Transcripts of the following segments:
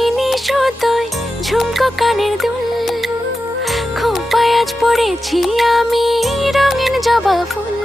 পাইনি সতয় ঝুমকো কানের দুল। খোপায় আজ পড়েছি আমি রঙিন জবা ফুল।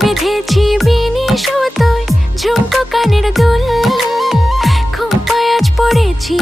বেঁধেছি বিনি সতয় ঝুমকো কানের দুল। খোপায় পায়াজ পড়েছি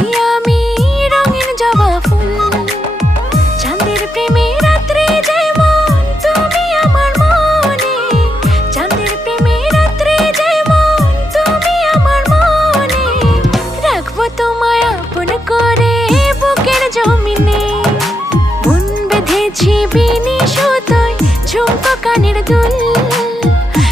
বিনি সুতোয় ঝুমকো কানের দুল।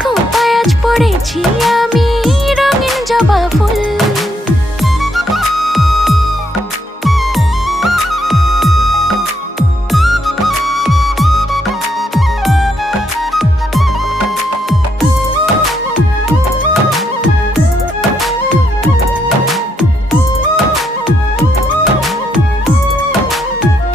খুব পায়াজ পড়েছি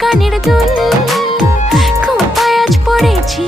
কানের দুল। খুব পায়াজ পড়েছি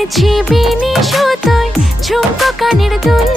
পেয়েছি বিনি সুতোয় ঝুমকো কানের দুল।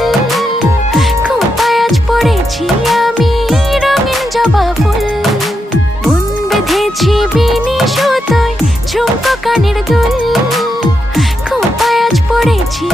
খোপায় আজ পড়েছি আমি জবা ফুল। মন বেঁধেছি বিনি সুতোয় ঝুমকো দুল। খোপায় পড়েছি